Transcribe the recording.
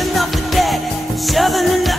shoving enough the that, shoving enough.